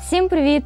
Всім привіт!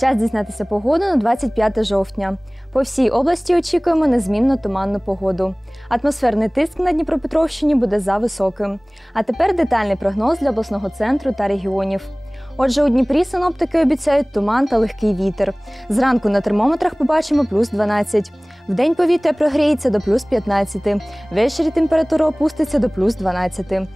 Час дізнатися погоду на 25 жовтня. По всій області очікуємо незмінно туманну погоду. Атмосферний тиск на Дніпропетровщині буде за високим. А тепер детальний прогноз для обласного центру та регіонів. Отже, у Дніпрі синоптики обіцяють туман та легкий вітер. Зранку на термометрах побачимо плюс 12. Вдень повітря прогріється до плюс 15. Ввечері температура опуститься до плюс 12.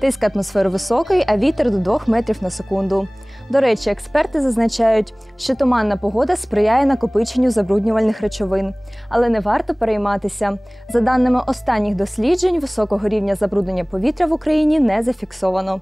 Тиск атмосфери високий, а вітер до 2 метрів на секунду. До речі, експерти зазначають, що туманна погода сприяє накопиченню забруднювальних речовин, але не варто перейматися. За даними останніх досліджень, високого рівня забруднення повітря в Україні не зафіксовано.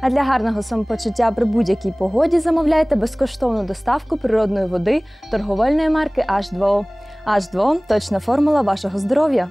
А для гарного самопочуття при будь-якій погоді замовляйте безкоштовну доставку природної води торговельної марки H2O. H2O – точна формула вашого здоров'я.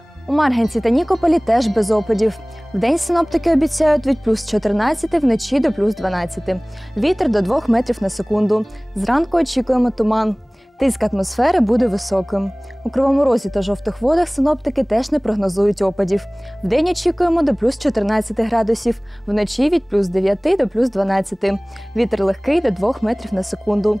У Марганці та Нікополі теж без опадів. Вдень синоптики обіцяють від плюс 14 вночі до плюс 12. Вітер до 2 метрів на секунду. Зранку очікуємо туман. Тиск атмосфери буде високим. У Кривому Розі та жовтих водах синоптики теж не прогнозують опадів. Вдень очікуємо до плюс 14 градусів, вночі від плюс 9 до плюс 12. Вітер легкий до 2 метрів на секунду.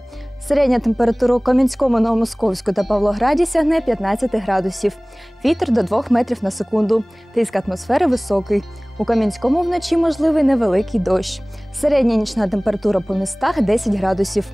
Середня температура у Кам'янському, Новомосковську та Павлограді сягне 15 градусів. Вітер до 2 метрів на секунду. Тиск атмосфери високий. У Кам'янському вночі можливий невеликий дощ. Середня нічна температура по містах 10 градусів.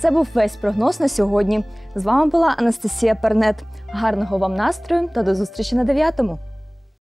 Це був весь прогноз на сьогодні. З вами була Анастасія Пернет. Гарного вам настрою та до зустрічі на дев'ятому.